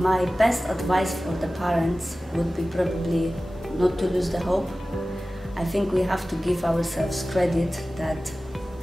My best advice for the parents would be probably not to lose the hope. I think we have to give ourselves credit that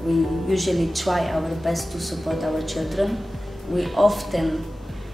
we usually try our best to support our children. We often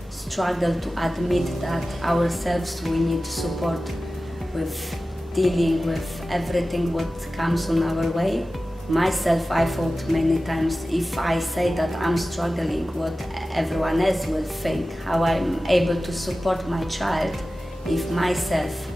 struggle to admit that ourselves we need support with dealing with everything what comes on our way myself i thought many times if i say that i'm struggling what everyone else will think how i'm able to support my child if myself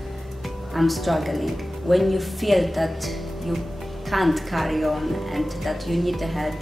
i'm struggling. When you feel that you can't carry on and that you need help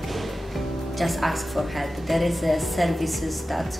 just ask for help. There is uh, services that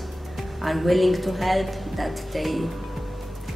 are willing to help that they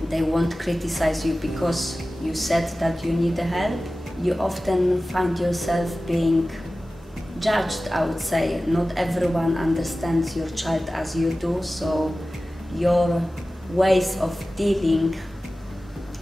they won't criticize you because you said that you need help you often find yourself being judged, I would say. Not everyone understands your child as you do, so your ways of dealing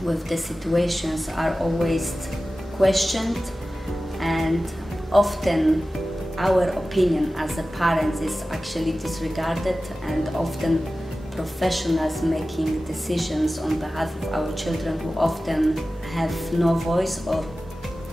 with the situations are always questioned and often our opinion as a parents is actually disregarded and often professionals making decisions on behalf of our children who often have no voice or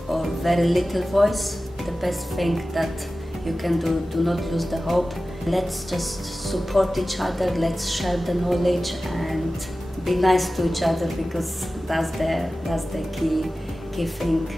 or very little voice. The best thing that you can do, do not lose the hope. Let's just support each other, let's share the knowledge and be nice to each other because that's the, that's the key, key thing.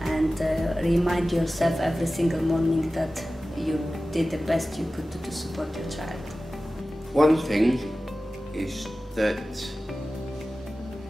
And uh, remind yourself every single morning that you did the best you could to support your child. One thing is that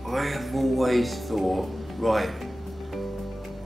I have always thought, right,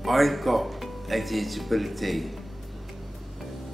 I've got a disability.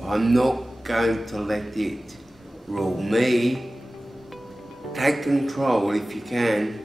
I'm not going to let it rule me. Take control if you can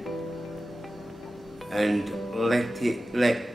and let it let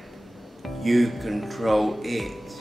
you control it.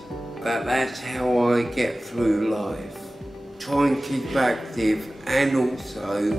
But that's how I get through life. Try and keep active and also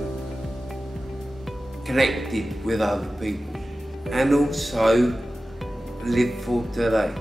connected with other people. And also live for today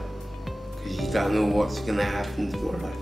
because you don't know what's going to happen tomorrow.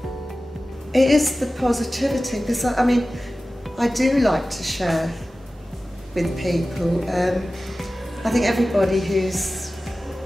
It is the positivity because I, I mean, I do like to share with people. Um, I think everybody who's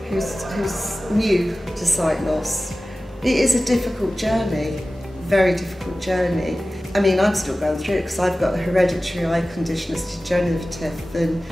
who's who's new to sight loss, it is a difficult journey, very difficult journey. I mean, I'm still going through it because I've got a hereditary eye condition, it's degenerative, and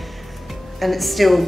and it's still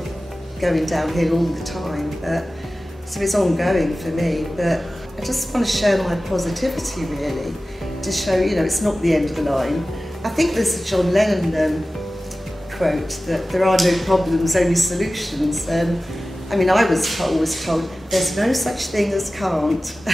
going downhill all the time. But, so it's ongoing for me. But I just want to share my positivity really, to show, you know, it's not the end of the line. I think there's a John Lennon um, quote that there are no problems, only solutions. Um, I mean, I was always told there's no such thing as can't.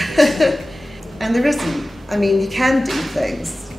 and there isn't. I mean, you can do things.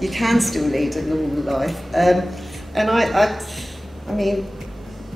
You can still lead a normal life. Um, and I, I, I mean,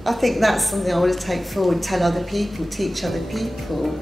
I think that's something I want to take forward, tell other people, teach other people.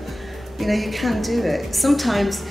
You know, you can do it. Sometimes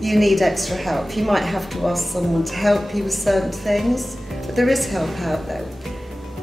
you need extra help. You might have to ask someone to help you with certain things, but there is help out there.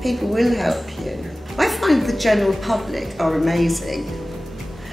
People will help you. I find the general public are amazing.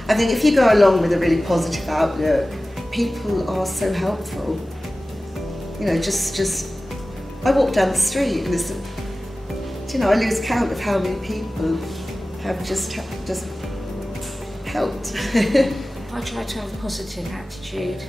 I think if you go along with a really positive outlook, people are so helpful. You know, just just I walk down the street and there's you know, I lose count of how many people have just just helped. I try to have a positive attitude.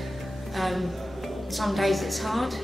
Um, some days it's hard,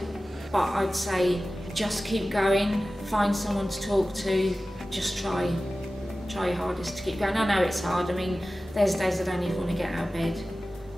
but I'd say just keep going, find someone to talk to, just try, try your hardest to keep going. I know it's hard, I mean, there's days I don't even want to get out of bed.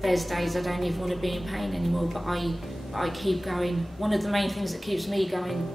There's days I don't even want to be in pain anymore, but I, I keep going. One of the main things that keeps me going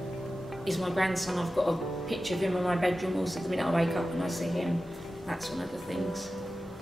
is my grandson. I've got a picture of him in my bedroom also the minute I wake up and I see him. That's one of the things.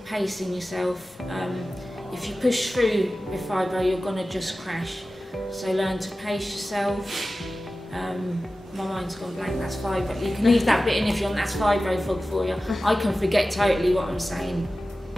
Pacing yourself. Um, if you push through with fibro, you're going to just crash. So learn to pace yourself. Um, my mind's gone blank, that's fibro. You can leave that bit in if you're on, that's fibro fog for you. I can forget totally what I'm saying.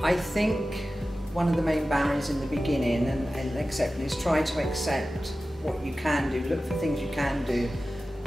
I think one of the main barriers in the beginning and, and accepting is try to accept what you can do, look for things you can do,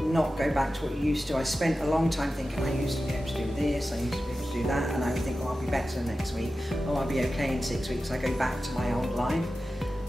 not go back to what you used to. I spent a long time thinking I used to be able to do this, I used to be able to do that, and I would think, oh, I'll be better next week, oh, I'll be okay in six weeks. I go back to my old life.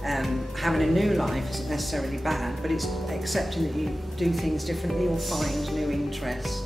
Um, having a new life isn't necessarily bad, but it's accepting that you do things differently or find new interests.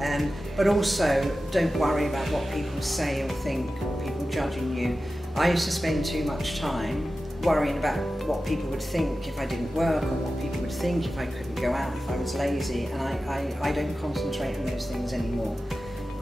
Um, but also, don't worry about what people say or think or people judging you. I used to spend too much time worrying about what people would think if I didn't work or what people would think if I couldn't go out, if I was lazy, and I, I, I don't concentrate on those things anymore.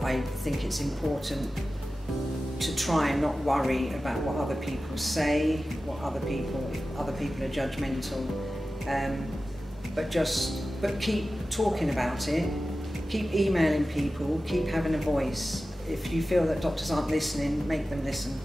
I think it's important to try and not worry about what other people say, what other people, if other people are judgmental, um, but just, but keep talking about it, keep emailing people, keep having a voice. If you feel that doctors aren't listening, make them listen.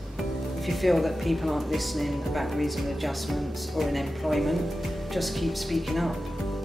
If you feel that people aren't listening about reasonable adjustments or in employment, just keep speaking up.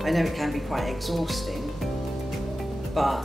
I know it can be quite exhausting, but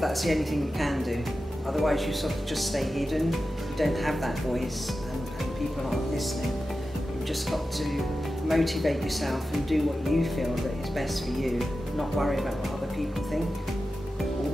that's the only thing you can do. Otherwise, you sort of just stay hidden. You don't have that voice, and, and people aren't listening. You've just got to motivate yourself and do what you feel that is best for you, not worry about what other people think.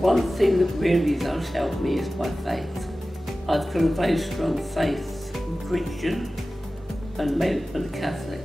One thing that really does help me is my faith. I've got a very strong faith Christian and and Catholic.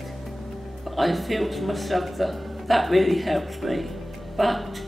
But I feel to myself that that really helps me. But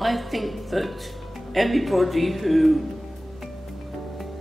I think that anybody who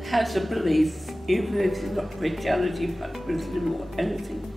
has a belief, even if it's not Christianity, Muslim or anything,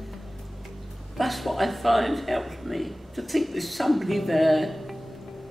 that's what I find helps me. To think there's somebody there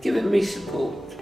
giving me support.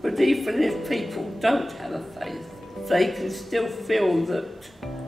But even if people don't have a faith, they can still feel that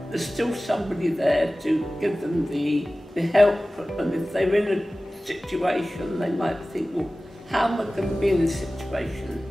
there's still somebody there to give them the, the help. And if they're in a situation, they might think, well, how am I going to be in this situation?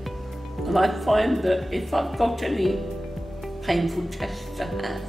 And I find that if I've got any painful tests to have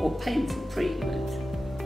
or painful treatment,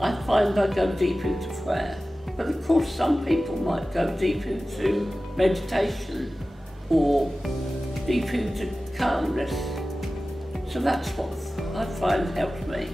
I find I go deep into prayer. But of course, some people might go deep into meditation or deep into calmness. So that's what I find helps me.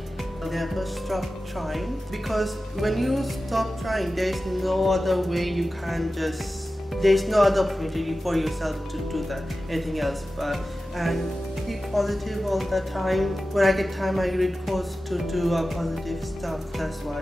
Never stop trying because when you stop trying, there's no other way you can just there's no other opportunity for yourself to do that anything else. But and be positive all the time. When i get time i read quotes to do uh, positive stuff that's why